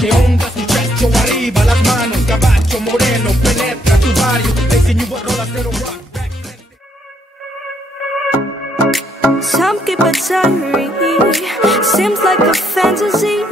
¿Qué onda muchacho? Arriba las manos, moreno, penetra tu barrio. A rock. Keep it Seems like a fantasy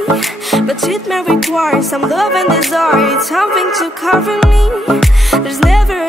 But it may require some love and desire Something to cover me There's never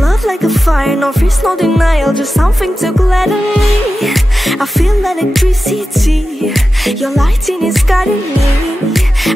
Love like a fire, no fears, no denial Just something to gladden me. I feel electricity Your lighting is guiding me.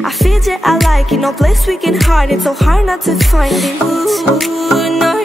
I feel that I like it, no place we can hide it So hard not to find it. Ooh, no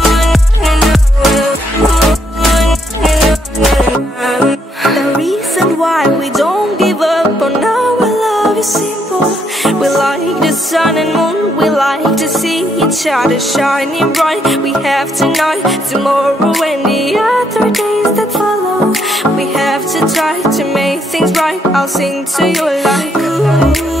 each other shining bright. We have tonight, tomorrow, and the other days that follow. We have to try to make things right. I'll sing to you like. Ooh,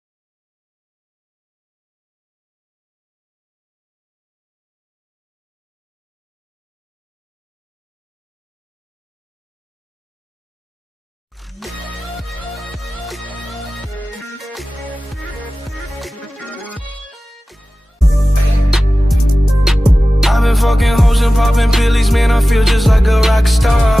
popping pillies, man. I feel just like a rock star.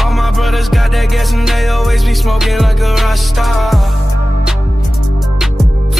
All my brothers got that gas and they always be smoking like a rock star.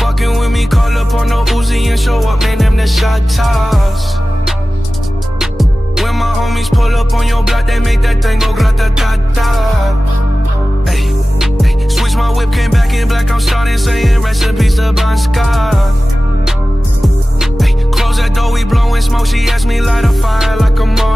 Fucking with me, call up on no Uzi and show up, man. Them the shot toss.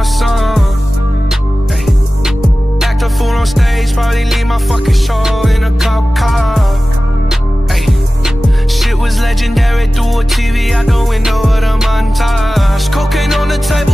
A Marsan. Hey, act a fool on stage, probably leave my fucking show in a cop car. Hey, shit was legendary, through a TV out the window of the montage. Cocaine on the table,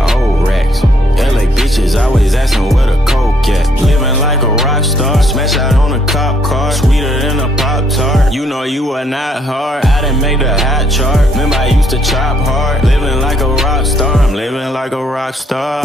chop hard. Living like a rock star, I'm living like a rock star.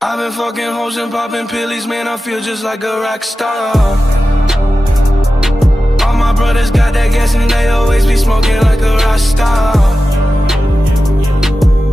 I've been fucking hoes and popping pillies, man. I feel just like a rock star. All my brothers got that gas and they always be smoking like a rock star.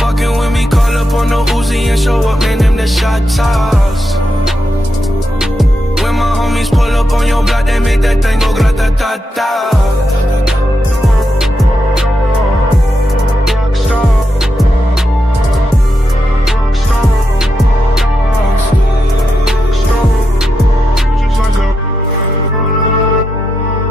Fucking with me, call up on the Uzi and show up, man. Them the shot toss. When my homies pull up on your block, they make that thing go grata